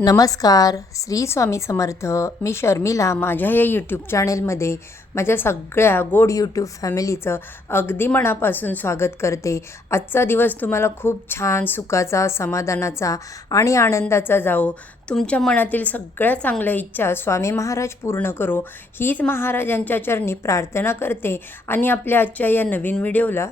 नमस्कार श्री स्वामी समर्थ. मी शर्मिला माझ्या या यूट्यूब चॅनेलमध्ये माझ्या सगळ्या गोड यूट्यूब फॅमिलीचं अगदी मनापासून स्वागत करते. आजचा दिवस तुम्हाला खूप छान सुखाचा समाधानाचा आणि आनंदाचा जावो. तुमच्या मनातील सगळ्या चांगल्या इच्छा स्वामी महाराज पूर्ण करो. हीच महाराजांच्या चरणी प्रार्थना करते आणि आपल्या आजच्या या नवीन व्हिडिओला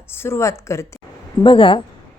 सुरुवात करते. बघा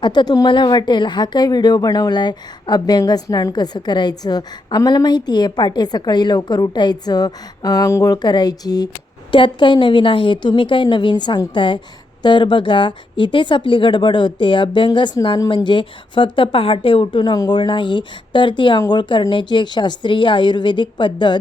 आता तुम्हाला वाटेल हा काय व्हिडिओ बनवला आहे अभ्यंग स्नान कसं करायचं? आम्हाला माहिती आहे पाटे सकाळी लवकर उठायचं आंघोळ करायची. त्यात काय नवीन आहे? तुम्ही काय नवीन सांगताय? तर बघा इथेच आपली गडबड होते. अभ्यंग स्नान म्हणजे फक्त पहाटे उठून आंघोळ नाही तर ती आंघोळ करण्याची एक शास्त्रीय आयुर्वेदिक पद्धत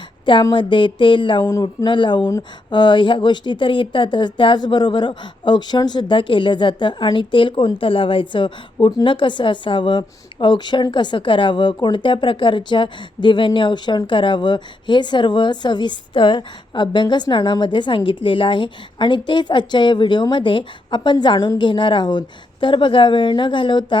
त्यामध्ये तेल लावून उठणं लावून ह्या गोष्टी तर येतातच. त्याचबरोबर औक्षणसुद्धा केलं जातं. आणि तेल कोणतं लावायचं? उठणं कसं असावं? औक्षण कसं करावं? कोणत्या प्रकारच्या दिव्याने औक्षण करावं? हे सर्व सविस्तर अभ्यंग स्नानामध्ये सांगितलेलं आहे. आणि तेच आजच्या या व्हिडिओमध्ये आपण जाणून घेणार आहोत. तर बघा वेळ न घालवता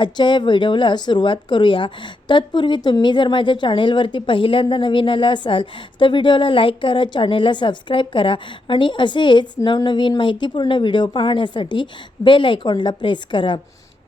आजच्या या व्हिडिओला सुरुवात करूया. तत्पूर्वी तुम्ही जर माझ्या चॅनेलवरती पहिल्यांदा नवीन आला असाल तर व्हिडिओला लाईक करा चॅनेलला सबस्क्राईब करा आणि असेच नवनवीन माहितीपूर्ण व्हिडिओ पाहण्यासाठी बेल आयकॉनला प्रेस करा.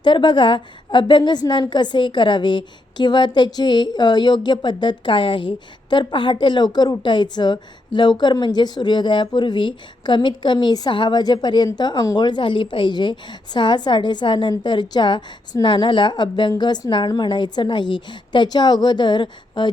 तर बघा अभ्यंगस्नान कसे करावे किंवा त्याची योग्य पद्धत काय आहे? तर पहाटे लवकर उठायचं. लवकर म्हणजे सूर्योदयापूर्वी कमीत कमी सहा वाजेपर्यंत आंघोळ झाली पाहिजे. सहा साडेसहा नंतरच्या स्नानाला अभ्यंग स्नान म्हणायचं नाही. त्याच्या अगोदर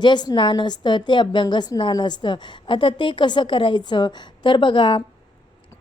जे स्नान असतं ते अभ्यंग स्नान असतं. आता ते कसं करायचं? तर बघा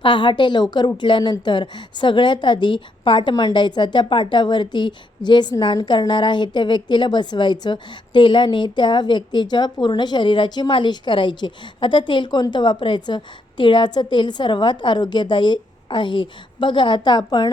पहाटे लवकर उठल्यानंतर सगळ्यात आधी पाट मांडायचा. त्या पाटावरती जे स्नान करणार आहे त्या व्यक्तीला बसवायचं. तेलाने त्या व्यक्तीच्या पूर्ण शरीराची मालिश करायची. आता तेल कोणतं वापरायचं? तिळाचं तेल सर्वात आरोग्यदायी आहे. बघा आता आपण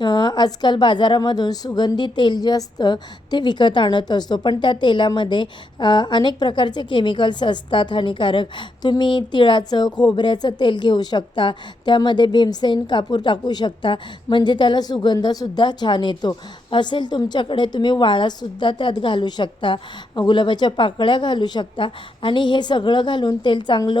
आजकाल बाजारामधून सुगंधी तेल जे असतं ते विकत आणत असतो. पण त्या तेलामध्ये अनेक प्रकारचे केमिकल्स असतात हानिकारक. तुम्ही तिळाचं खोबऱ्याचं तेल घेऊ शकता. त्यामध्ये भीमसेन कापूर टाकू शकता. म्हणजे त्याला सुगंधसुद्धा छान येतो. असेल तुमच्याकडे तुम्ही वाळासुद्धा त्यात घालू शकता. गुलाबाच्या पाकळ्या घालू शकता. आणि हे सगळं घालून तेल चांगलं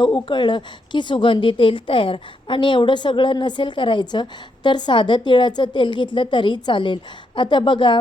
उकळलं की सुगंधी तेल तयार. आणि एवढं सगळं नसेल करायचं तर साधं तिळाचं तेल घेतलं तरी चालेल. आता बघा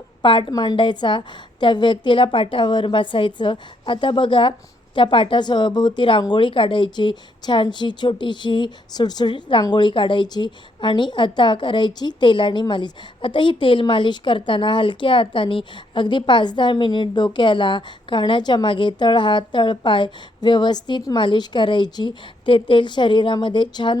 पाट मांडायचा त्या व्यक्तीला पाटावर बसायचं. आता बघा त्या पाटाभोवती रांगोळी काढायची छानशी छोटीशी सुटसुटीत रांगोळी काढायची आणि आता करायची तेलाने मालिश. आता ही तेल मालिश करताना हलक्या हाताने अगदी पाच दहा मिनिट डोक्याला कानाच्या मागे तळहात तळपाय व्यवस्थित मालिश करायची. ते तेल शरीरामध्ये छान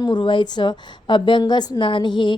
मुरवायचं. अभ्यंग स्नान हे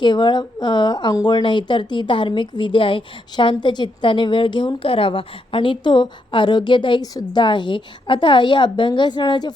केवळ आंघोळ नाही तर ती धार्मिक विधी आहे. शांत चित्ताने वेळ घेऊन करावा. आणि तो आरोग्यदायीसुद्धा आहे. आता या अभ्यंग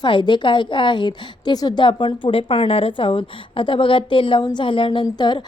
फायदे काय काय आहेत ते सुद्धा आपण पुढे पाहणारच आहोत. आता बघा तेल लावून झाल्यानंतर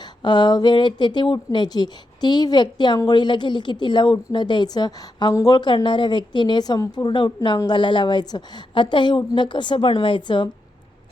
वेळेत ते ती उठण्याची. ती व्यक्ती आंघोळीला गेली की तिला उठणं द्यायचं. आंघोळ करणाऱ्या व्यक्तीने संपूर्ण उठणं अंगाला लावायचं. आता हे उठणं कसं बनवायचं?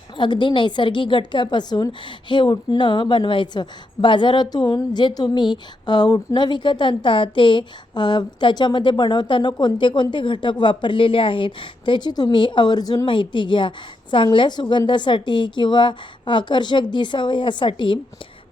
अगदी नैसर्गिक घटकापासून हे उठणं बनवायचं. बाजारातून जे तुम्ही उटणं विकत आणता ते त्याच्यामध्ये बनवताना कोणते कोणते घटक वापरलेले आहेत त्याची तुम्ही आवर्जून माहिती घ्या. चांगल्या सुगंधासाठी किंवा आकर्षक दिसावं यासाठी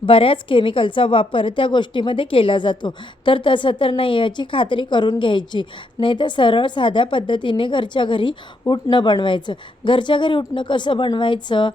बऱ्याच केमिकलचा वापर त्या गोष्टीमध्ये केला जातो. तर तसं तर नाही याची खात्री करून घ्यायची. नाही तर सरळ साध्या पद्धतीने घरच्या घरी उठणं बनवायचं. घरच्या घरी उठणं कसं बनवायचं?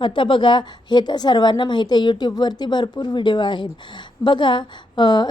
आता बघा हे तर सर्वांना माहिती आहे यूट्यूबवरती भरपूर व्हिडिओ आहेत. बघा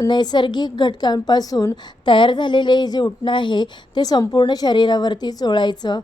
नैसर्गिक घटकांपासून तयार झालेले जे उठणं आहे ते संपूर्ण शरीरावरती चोळायचं.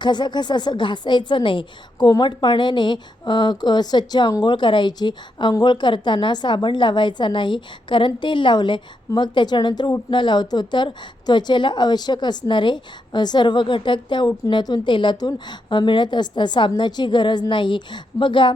खसाखस असं घासायचं नाही. कोमट पाण्याने क- स्वच्छ आंघोळ करायची. आंघोळ करताना साबण लावायचा नाही कारण तेल लावले मग त्याच्यानंतर उठणं लावतो. तर त्वचेला आवश्यक असणारे सर्व घटक त्या उठण्यातून तेलातून मिळत असतात. साबणाची गरज नाही. बघा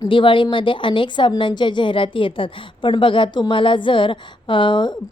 दिवाळीमध्ये अनेक साबणांच्या जाहिराती येतात. पण बघा तुम्हाला जर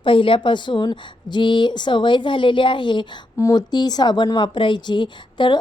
पहिल्यापासून जी सवय झालेली आहे मोती साबण वापरायची तर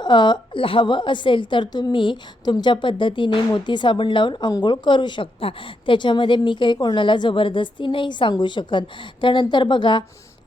हवं असेल तर तुम्ही तुमच्या पद्धतीने मोती साबण लावून आंघोळ करू शकता. त्याच्यामध्ये मी काही कोणाला जबरदस्ती नाही सांगू शकत. त्यानंतर बघा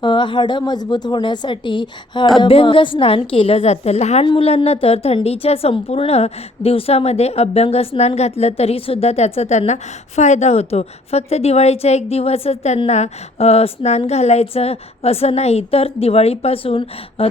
हाडं मजबूत होण्यासाठी अभ्यंग स्नान केलं जातं. लहान मुलांना तर थंडीच्या संपूर्ण दिवसामध्ये अभ्यंग स्नान घातलं तरीसुद्धा त्याचा त्यांना फायदा होतो. फक्त दिवाळीच्या एक दिवसच त्यांना स्नान घालायचं असं नाही तर दिवाळीपासून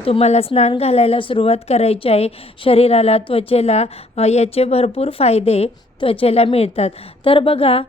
तुम्हाला स्नान घालायला सुरुवात करायची आहे. शरीराला त्वचेला याचे भरपूर फायदे त्वचेला मिळतात. तर बघा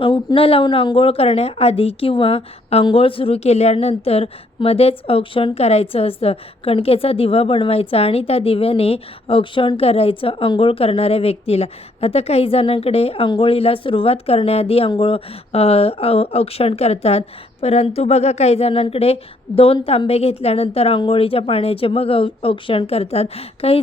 उठणं लावून आंघोळ करण्याआधी किंवा आंघोळ सुरू केल्यानंतर मध्येच औक्षण करायचं असतं. कणकेचा दिवा बनवायचा आणि त्या दिव्याने औक्षण करायचं आंघोळ करणाऱ्या व्यक्तीला. आता काही जणांकडे आंघोळीला सुरुवात करण्याआधी आंघोळ औ- औक्षण करतात. परंतु बघा काही जणांकडे दोन तांबे घेतल्यानंतर आंघोळीच्या पाण्याचे मग औ औक्षण करतात. काही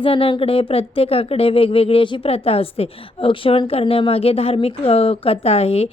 जणांकडे प्रत्येकाकडे वेगवेगळी अशी प्रथा असते. औक्षण करण्यामागे धार्मिक कथा आहे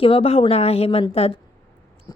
किंवा भावना आहे म्हणतात.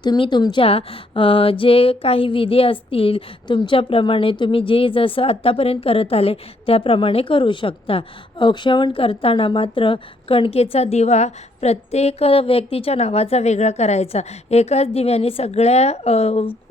तुम्ही तुमच्या जे काही विधी असतील तुमच्याप्रमाणे तुम्ही जे जसं आत्तापर्यंत करत आले त्याप्रमाणे करू शकता. औक्षवण करताना मात्र कणकेचा दिवा प्रत्येक व्यक्तीच्या नावाचा वेगळा करायचा. एकाच दिव्याने सगळ्या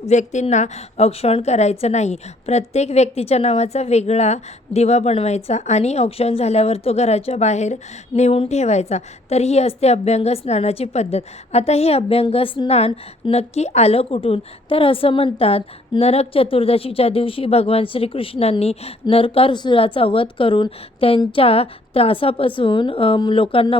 व्यक्तींना औक्षण करायचं नाही. प्रत्येक व्यक्तीच्या नावाचा वेगळा दिवा बनवायचा आणि औक्षण झाल्यावर तो घराच्या बाहेर नेऊन ठेवायचा. तर ही असते अभ्यंग स्नानाची पद्धत. आता हे अभ्यंग स्नान नक्की आलं कुठून? तर असं म्हणतात नरक चतुर्दशीच्या दिवशी भगवान श्रीकृष्णांनी नरकासुराचा वध करून त्यांच्या त्रासापासून लोकांना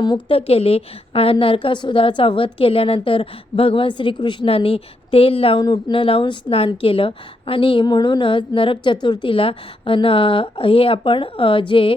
मुक्त केले आ- नरकासुराचा वध केल्यानंतर भगवान श्रीकृष्णाने तेल लावून उठणं लावून स्नान केलं. आणि म्हणूनच नरक चतुर्थीला न हे आपण जे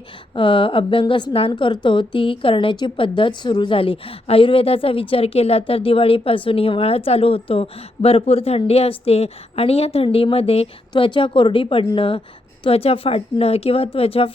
अभ्यंग स्नान करतो ती करण्याची पद्धत सुरू झाली. आयुर्वेदाचा विचार केला तर दिवाळीपासून हिवाळा चालू होतो. भरपूर थंडी असते आणि या थंडीमध्ये त्वचा कोरडी पडणं त्वचा फाटणं किंवा त्वचा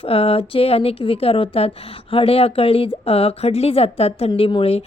चे अनेक विकार होतात. हाडे आकळली खडली जातात थंडीमुळे.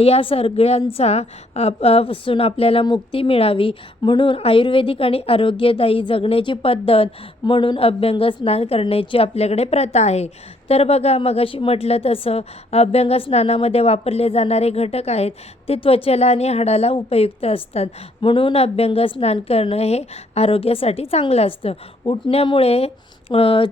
या सगळ्यांचा पासून आपल्याला मुक्ती मिळावी. म्हणून आयुर्वेदिक आणि आरोग्यदायी जगण्याची पद्धत म्हणून अभ्यंग स्नान करण्याची आपल्याकडे प्रथा आहे. तर बघा मगाशी म्हटलं तसं अभ्यंग स्नानामध्ये वापरले जाणारे घटक आहेत ते त्वचेला आणि हाडाला उपयुक्त असतात. म्हणून अभ्यंग स्नान करणं हे आरोग्यासाठी चांगलं असतं. उठण्यामुळे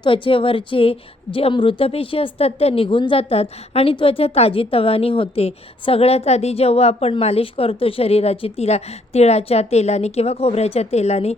त्वचेवरची जे मृतपेशी असतात त्या निघून जातात आणि त्वचा ताजी तवानी होते. सगळ्यात आधी जेव्हा आपण मालिश करतो शरीराची तिला तिळाच्या तेलाने किंवा खोबऱ्याच्या तेलाने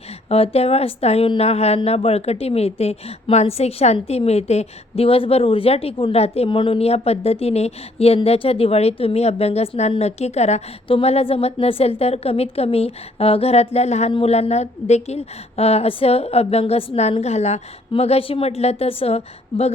तेव्हा स्नायूंना हाडांना बळकटी मिळते मानसिक शांती मिळते दिवसभर ऊर्जा टिकून राहते. म्हणून या पद्धतीने यंदाच्या दिवाळीत तुम्ही अभ्यंगस्नान नक्की करा. तुम्हाला जमत नसेल तर कमीत कमी घरातल्या लहान मुलांना देखील असं अभ्यंगस्नान घाला. मगाशी म्हटलं तसं बघ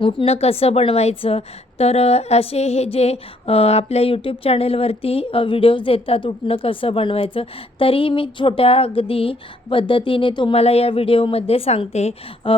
उठणं कसं बनवायचं? तर असे हे जे आपल्या यूट्यूब चॅनेलवरती व्हिडिओज येतात उठणं कसं बनवायचं? तरीही मी छोट्या अगदी पद्धतीने तुम्हाला या व्हिडिओमध्ये सांगते.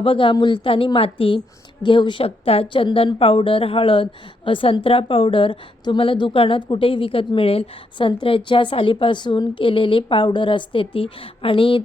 बघा मुलतानी माती घेऊ शकता चंदन पावडर हळद संत्रा पावडर तुम्हाला दुकानात कुठेही विकत मिळेल. संत्र्याच्या सालीपासून केलेली पावडर असते ती. आणि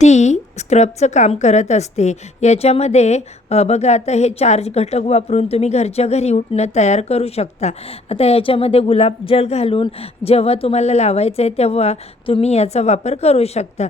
ती- स्क्रबचं काम करत असते. याच्यामध्ये बघा आता हे चार घटक वापरून तुम्ही घरच्या घरी उठणं तयार करू शकता. आता याच्यामध्ये गुलाबजल घालून जेव्हा तुम्हाला लावायचं आहे तेव्हा तुम्ही याचा वापर करू शकता.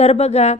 तर बघा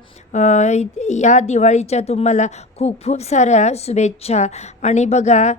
या दिवाळीच्या तुम्हाला खूप खूप साऱ्या शुभेच्छा. आणि बघा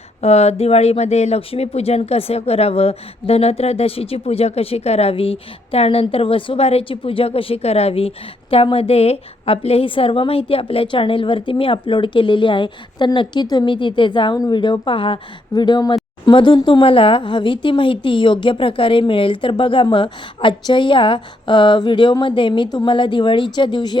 दिवाळीमध्ये लक्ष्मीपूजन कसं करावं? धनत्रयदशीची पूजा कशी करावी? त्यानंतर वसुबारेची पूजा कशी करावी? त्यामध्ये आपली ही सर्व माहिती आपल्या चॅनेलवरती मी अपलोड केलेली आहे. तर नक्की तुम्ही तिथे जाऊन व्हिडिओ पहा. व्हिडिओमध्ये मधून तुम्हाला हवी ती माहिती योग्य प्रकारे मिळेल. तर बघा मग आजच्या या व्हिडिओमध्ये मी तुम्हाला दिवाळीच्या दिवशी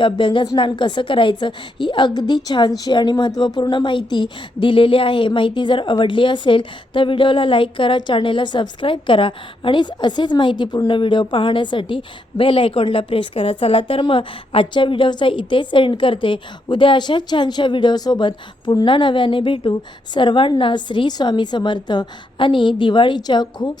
अभ्यंगस्नान कसं करायचं ही अगदी छानशी आणि महत्त्वपूर्ण माहिती दिलेली आहे. माहिती जर आवडली असेल तर व्हिडिओला लाईक करा चॅनेलला सबस्क्राईब करा आणि असेच माहितीपूर्ण व्हिडिओ पाहण्यासाठी बेल आयकॉनला प्रेस करा. चला तर मग आजच्या व्हिडिओचा इथेच एंड करते. उद्या अशाच छानशा व्हिडिओसोबत पुन्हा नव्याने भेटू. सर्वांना श्री स्वामी समर्थ. आणि दिवाळीच्या खूप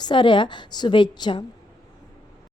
साऱ्या शुभेच्छा.